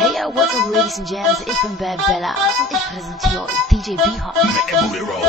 Hey yo, what's up ladies and gents, ich bin Bad Bella. Ich präsentiere euch DJ B-Hop. Make that booty roll.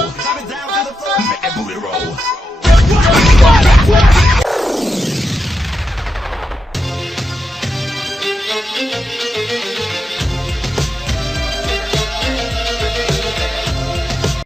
Make that booty roll.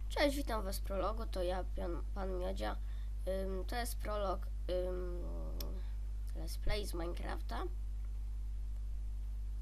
Cześć, witam Was w prologu, to ja, pan, pan Miodzia. To jest prolog ym, Let's Play z Minecrafta.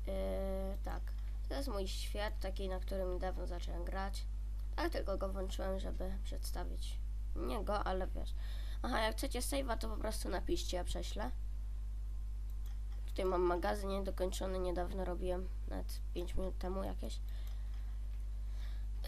Yy, tak, to jest mój świat, taki, na którym dawno zacząłem grać. Tak, tylko go włączyłem, żeby przedstawić nie go, ale wiesz. Aha, jak chcecie save'a, to po prostu napiszcie, ja prześlę. Tutaj mam magazyn niedokończony, niedawno robiłem, nawet 5 minut temu jakieś.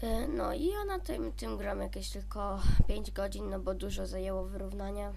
Y, No i ja na tym, tym gram jakieś tylko 5 godzin, no bo dużo zajęło wyrównania.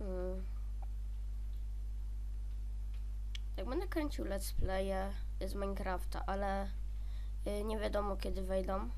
Mm. Tak będę kręcił let's playe z Minecrafta, ale y, nie wiadomo kiedy wejdą.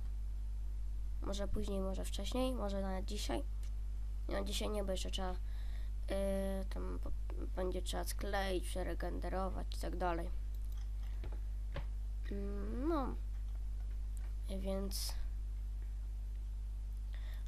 Może później, może wcześniej, może nawet dzisiaj. No dzisiaj nie, bo jeszcze trzeba y, tam będzie trzeba skleić, przeregenderować i tak dalej. Mm, No. Więc.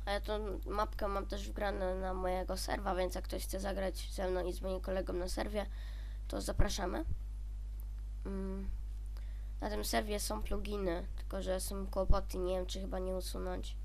A ja tą mapkę mam też wgraną na mojego serwa, więc jak ktoś chce zagrać ze mną i z moim kolegą na serwie, to zapraszamy. Mm. Na tym serwie są pluginy, tylko że są kłopoty, nie wiem czy chyba nie usunąć.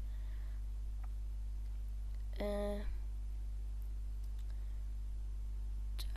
Yy.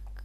Tak.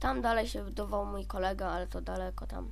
Tam dalej się budował mój kolega, ale to daleko tam.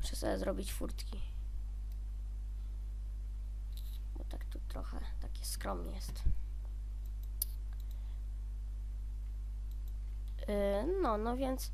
Muszę sobie zrobić furtki. Bo tak tu trochę takie skromnie jest. No, no więc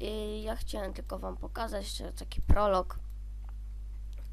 yy, ja chciałem tylko wam pokazać taki prolog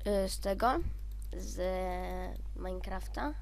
yy, z tego, z Minecrafta.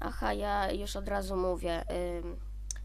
Aha, ja już od razu mówię,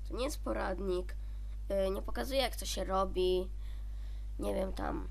to nie jest poradnik, nie pokazuję jak to się robi, nie wiem tam,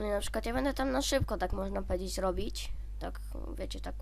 no, na przykład ja będę tam na szybko, tak można powiedzieć, robić. Tak, wiecie, tak,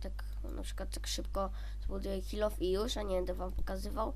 tak na przykład tak szybko zbuduję kilof i już, a nie będę wam pokazywał.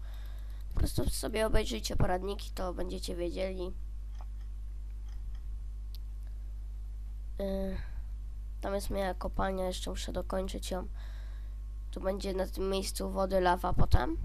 Po prostu sobie obejrzyjcie poradniki, to będziecie wiedzieli. Yy, tam jest moja kopalnia, jeszcze muszę dokończyć ją. Tu będzie na tym miejscu wody lawa potem.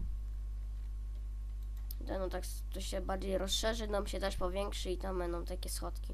No tak to się bardziej rozszerzy, nam się też powiększy i tam będą takie schodki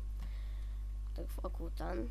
tak wokół ten.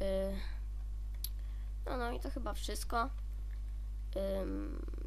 Yy. No, no i to chyba wszystko.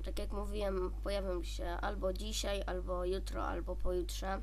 Tak jak mówiłem, pojawią się albo dzisiaj, albo jutro, albo pojutrze.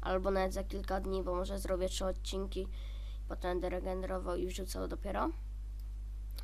Albo nawet za kilka dni, bo może zrobię trzy odcinki, potem będę regenerował i wrzucał dopiero.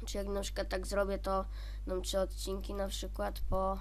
Czy jak na przykład tak zrobię, to będą trzy odcinki na przykład po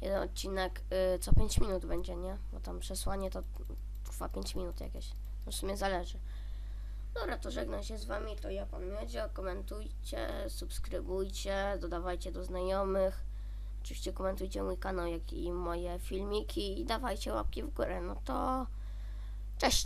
jeden odcinek y, co 5 minut będzie, nie? Bo tam przesłanie to trwa 5 minut jakieś. To w sumie zależy. Dobra, to żegnam się z wami, to ja pan Miodzio, komentujcie, subskrybujcie, dodawajcie do znajomych. Oczywiście komentujcie mój kanał, jak i moje filmiki i dawajcie łapki w górę. No to